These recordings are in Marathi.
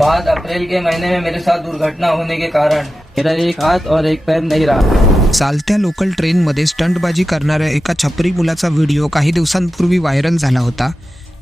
बाद अप्रैल के महीने में मेरे साथ दुर्घटना होने के कारण मेरा एक हाथ और एक पैर नहीं रहा। चालत्या लोकल ट्रेनमध्ये स्टंटबाजी करणाऱ्या एका छपरी मुलाचा व्हिडिओ काही दिवसांपूर्वी व्हायरल झाला होता.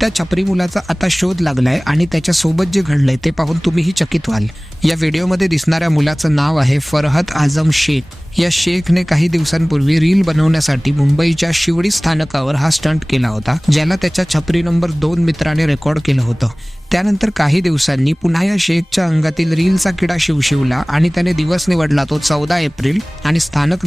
त्या छपरी मुलाचा आता शोध लागलाय आणि त्याच्यासोबत जे घडलंय ते पाहून तुम्हीही चकित व्हाल. या व्हिडिओमध्ये दिसणाऱ्या मुलाचं नाव आहे फरहत आझम शेख. या शेखने काही दिवसांपूर्वी रील बनवण्यासाठी मुंबईच्या शिवडी स्थानकावर हा स्टंट केला होता ज्याला त्याच्या छपरी नंबर दोन मित्राने रेकॉर्ड केलं होतं. त्यानंतर काही दिवसांनी पुन्हा या शेखच्या अंगातील रीलचा किडा शिवशिवला आणि त्याने दिवस निवडला तो चौदा एप्रिल आणि स्थानक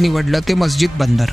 निवडलं ते मस्जिद बंदर.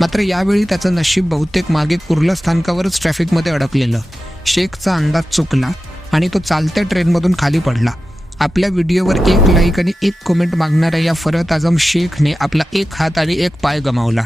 मात्र यावेळी त्याचं नशीब बहुतेक मागे कुर्ला स्थानकावरच ट्रॅफिकमध्ये अडकलेलं. शेखचा अंदाज चुकला आणि तो चालत्या ट्रेनमधून खाली पडला. आपल्या व्हिडिओवर एक लाईक आणि एक कमेंट मागणाऱ्या या फरत आझम शेखने आपला एक हात आणि एक पाय गमावला.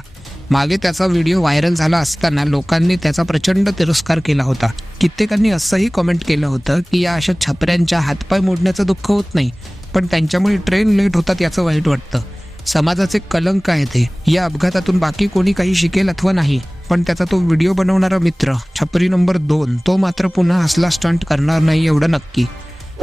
मागे त्याचा व्हिडिओ व्हायरल झाला असताना लोकांनी त्याचा प्रचंड तिरस्कार केला होता. कित्येकांनी असंही कमेंट केलं होतं की या अशा छपऱ्यांच्या हातपाय मोडण्याचं दुःख होत नाही पण त्यांच्यामुळे ट्रेन लेट होतात याचं वाईट वाटतं. समाजाचे कलंक आहे ते या अपघातातून बाकी कोणी काही शिकेल अथवा नाही पण त्याचा तो व्हिडिओ बनवणारा मित्र छपरी नंबर दोन तो मात्र पुन्हा असला स्टंट करणार नाही एवढं नक्की.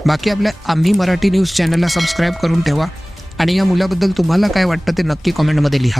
बाकी आपल्या आम्ही मराठी न्यूज चॅनलला सबस्क्राईब करून ठेवा. आणि या मुलाबद्दल तुम्हाला काय वाटतं ते नक्की कॉमेंटमध्ये लिहा.